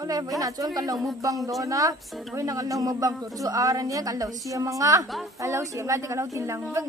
oleh wai na chuan kan lo do na wai na kan lo mu bang tur chu ar ania kan lo siam anga kan lo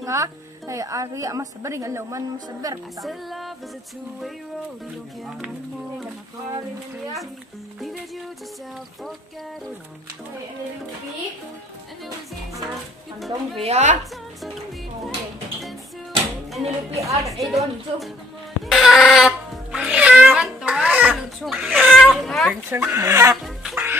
nga lai ari ama sabar kan man ma sabar ta Needed you to self forget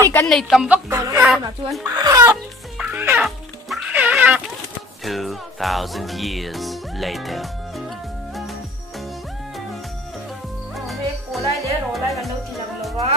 ai kan nei tam vak to lo na chuan 2,000 years later. he ko lai le ro lai kan lo ti lang lo wa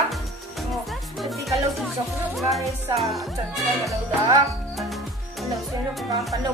ti kan lo ti sok la he sa chan kan lo da kan lo se lo ka kan lo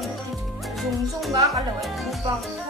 dùng dùng ga kan lo ai mu bang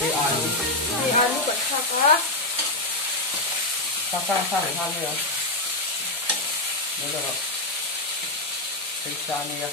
thì ăn lúc khác á. Sang sang sang để than nữa nữa là đó thấy xa đi à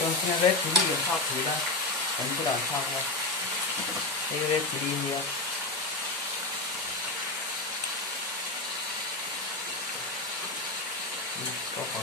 Còn cái red thì đi làm sao thử ra. Anh có làm sao không Cái red thì đi nhiều Ừ, có còn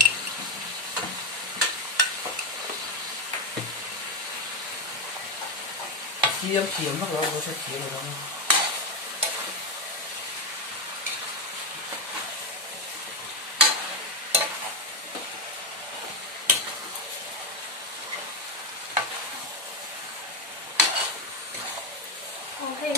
khi em kiếm mất rồi, nó sẽ kiếm rồi đó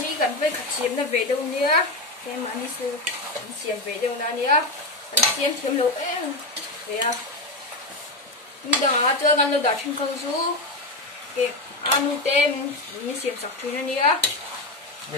mi với cả chiếm là về đâu nhá thế mà đi sư chiếm về đâu nào nhá chiếm chiếm lỗ về à. Mi đang ở gần đâu đã trên không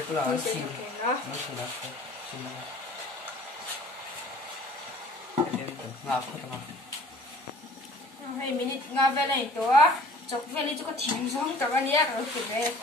cũng là mi ăn sẽ xiêm cái nó Nó chỉ là xiêm này Đây là ngạp hết rồi hay mình ngã về này ตัว chọc về đi chỗ có thiếu giống cả cái nhá cái kiểu đây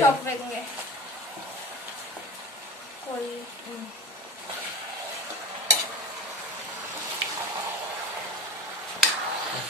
chọc về cái coi ừ.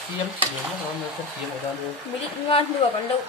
Xiêm xiêm mất rồi, nó sẽ xiêm ở đâu nữa mình đi ngon nữa còn lâu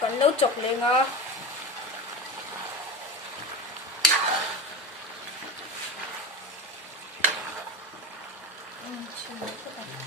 còn lâu chọc lên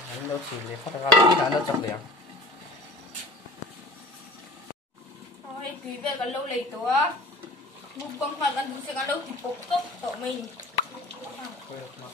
Anh đâu chỉ để phát ra tí là nó chọc liền Ôi, quý về cái lâu lấy ตัว Mục băng mà gần đúng sẽ cái lâu thì bốc tốc tổ mình. Quay được mà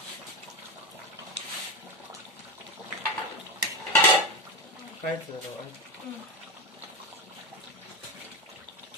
cái 开始 rồi ừ.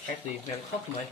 cái gì mẹ khóc mày.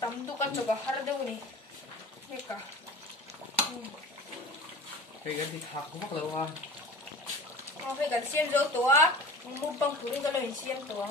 Tắm tu con bà hát đâu nè biết cả. Cái cái gì thật không bắt đầu ha không phải cần xiên rau á. Mua bông thủ đi cái lời xiên tủa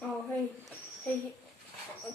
không phải hay hay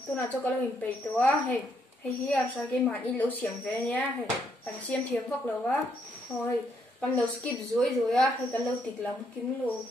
Tôi là cho cái lời mình bày ตัว Hay Hay hi à sao cái mà đi lâu xiêm về nhá Hay bạn xiêm thiếm vọc lâu á. Thôi bạn lâu skip rồi rồi á Hay cái lâu tịt lắm, kiếm lâu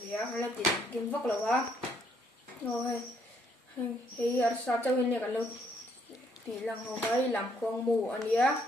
Gì á, Hay là tịch liền vóc là quá rồi hi à sao cho mình này cái lâu tịt lắm hồ ấy làm con mù anh nhá.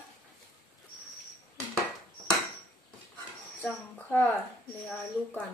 Chẳng rằng kha le alu kan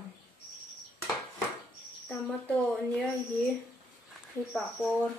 tomato anh nhé hi hi papor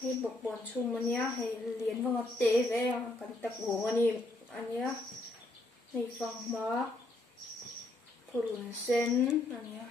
hi bột bột chung mà nhá hay liền vào ngọt tế về cần tập uống anh em anh nhé. Hi vàng má purun sen anh nhé.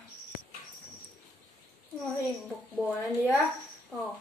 Hay bột bột anh nhá ờ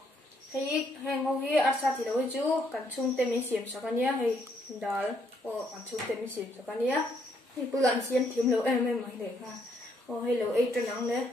hay hay ngô ghi hi sao thì đâu chứ? Cần chung tên mình xiêm sao cái nhá hay đó ờ cần chung tên mình xiêm sao cái nhá thì bữa lần xiêm thiếu lâu em em mày để ha ờ hay lâu ấy cho nắng đấy.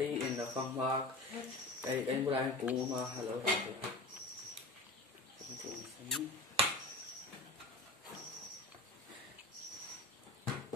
Hey, in the fun park. Hey, anh bữa nay cũng mà hello sống.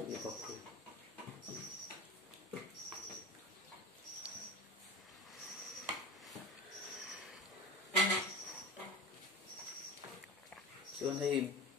Đi bọc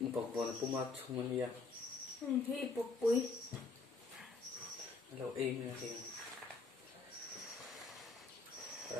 bọc nó mà chung mình vậy. ừ hi bột bụi Hello em nha thì.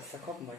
Rasa khóc mày.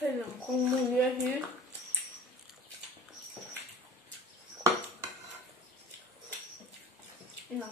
hay làm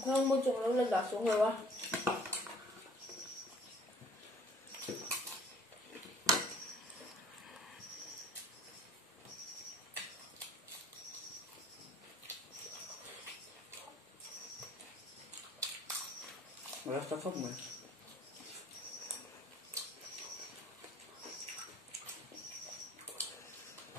con mù nhé hi làm con mù trồng lâu lên đỏ xuống rồi.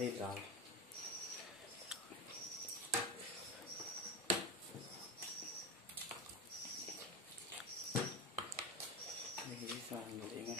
Quá Rasa khóc mày. Thấy rồi. Đây cái sao như thế nghe.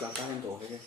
Cả cái anh tổ cái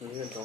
đi. Tôi lên tổ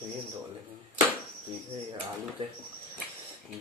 này. Tôi yên độ lên. Tùy thế à lúc thế. Như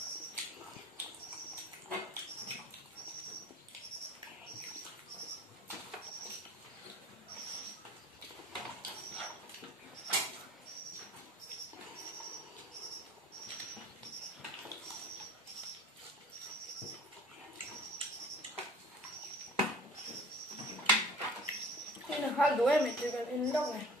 endong eh. thế này ở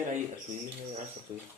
era ahí a su hijo, a su hijo.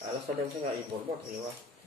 Alas nggak impor buat ini.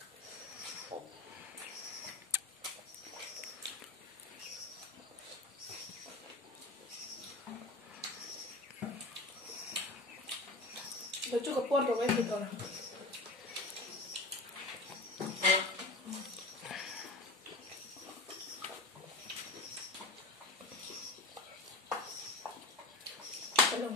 들려와 Lo chuka por to cái rồi.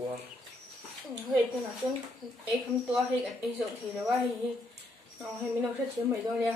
Qua Hei tu nak tu, ấy không to hay kan ấy rộng thì là hei thì Nó hay mình nó sẽ chiếm mấy đâu nha.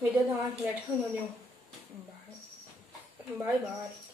Mấy đứa thằng anh nhặt hơn nhiều nhiều. Bye. Bye bye.